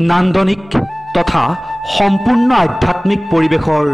নান্দনিক তথা সম্পূৰ্ণ আধ্যাত্মিক পৰিৱেশৰ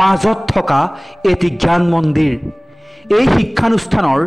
মাজত থকা এটি জ্ঞান মন্দিৰ। এই শিক্ষানুষ্ঠানৰ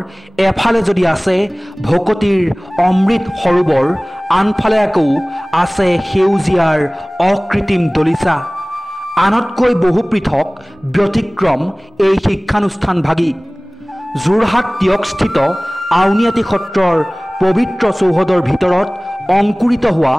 এফালে যদি আছে ভকতিৰ অমৃত সৰোবৰ আনফালে আকৌ আছে সেউজীয়াৰ অকৃত্ৰিম দলিচা। আনতকৈ বহু পৃথক ব্যতিক্ৰম এই শিক্ষানুষ্ঠানভাগী যোৰহাট টিয়কস্থিত আউনীআটী সত্ৰৰ পবিত্ৰ চৌহদৰ ভিতৰত অংকুৰিত হোৱা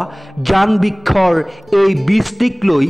জ্ঞান বৃক্ষৰ এই বীজটিক লৈ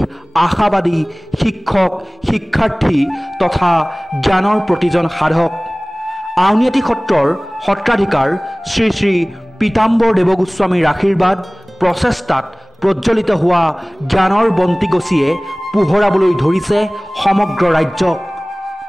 আশাবাদী শিক্ষক শিক্ষাৰ্থী তথা জ্ঞানৰ প্ৰতিজন সাধক। আউনীআটী সত্ৰৰ সত্ৰাধিকাৰ শ্ৰী শ্ৰী পীতাম্বৰ দেৱগোস্বামীৰ আশীৰ্বাদ প্ৰচেষ্টাত প্ৰজ্বলিত হোৱা জ্ঞানৰ বন্তিগছিয়ে পোহৰাবলৈ ধৰিছে সমগ্ৰ ৰাজ্যক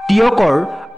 টিয়কৰ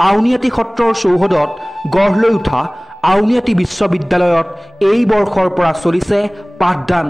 আউনীআটী সত্ৰৰ চৌহদত গঢ় লৈ উঠা আউনীআটী বিশ্ববিদ্যালয়ত এই বৰ্ষৰ পৰা চলিছে পাঠদান।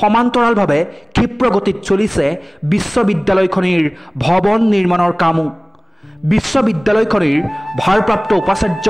সমান্তৰালভাৱে ক্ষিপ্ৰগতিত চলিছে বিশ্ববিদ্যালয়খনিৰ ভৱন নিৰ্মাণৰ কামো। বিশ্ববিদ্যালয়খনিৰ ভাৰপ্ৰাপ্ত উপাচাৰ্য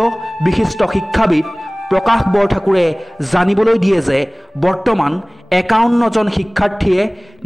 বিশিষ্ট শিক্ষাবিদ প্ৰকাশ বৰঠাকুৰে জানিবলৈ দিয়ে যে বৰ্তমান একাৱন্নজন শিক্ষাৰ্থীয়ে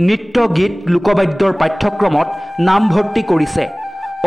নৃত্য গীত লোকবাদ্যৰ পাঠ্যক্ৰমত নামভৰ্তি কৰিছে।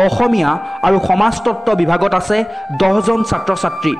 অসমীয়া আৰু সমাজতত্ব বিভাগত আছে দহজন ছাত্ৰ ছাত্ৰী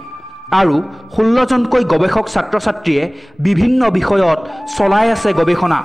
আৰু ষোল্লজনকৈ গৱেষক ছাত্ৰ ছাত্ৰীয়ে বিভিন্ন বিষয়ত চলাই আছে গৱেষণা।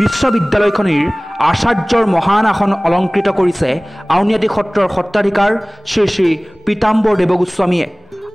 বিশ্ববিদ্যালয়খনিৰ আচাৰ্যৰ মহান আসন অলংকৃত কৰিছে আউনীআটী সত্ৰৰ সত্ৰাধিকাৰ শ্ৰী শ্ৰী পীতাম্বৰ দেৱগোস্বামীয়ে।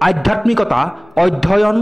আধ্যাত্মিকতা অধ্যয়ন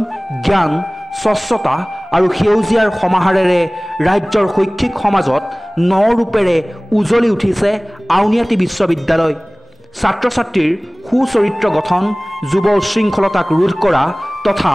জ্ঞান স্বচ্ছতা আৰু সেউজীয়াৰ সমাহাৰেৰে ৰাজ্যৰ শৈক্ষিক সমাজত ন ৰূপেৰে উজলি উঠিছে আউনীআটী বিশ্ববিদ্যালয়। ছাত্ৰ ছাত্ৰীৰ সুচৰিত্ৰ গঠন যুৱ উশৃংখলতাক ৰোধ কৰা তথা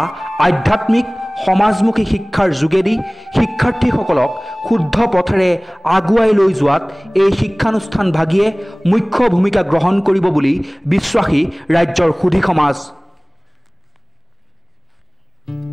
আধ্যাত্মিক সমাজমুখী শিক্ষাৰ যোগেদি শিক্ষাৰ্থীসকলক শুদ্ধ পথেৰে আগুৱাই লৈ যোৱাত এই শিক্ষানুষ্ঠান ভাগিয়ে মুখ্য ভূমিকা গ্ৰহণ কৰিব বুলি বিশ্বাসী ৰাজ্যৰ সুধী সমাজ। thank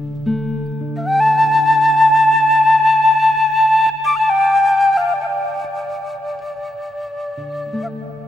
you